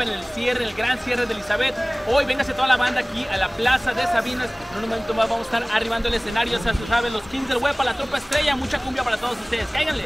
En el cierre, el gran cierre de Elizabeth. Hoy véngase toda la banda aquí a la Plaza de Sabinas. En un momento más vamos a estar arribando el escenario, ya saben, los Kings del Web, la tropa estrella, mucha cumbia para todos ustedes. Cáiganle.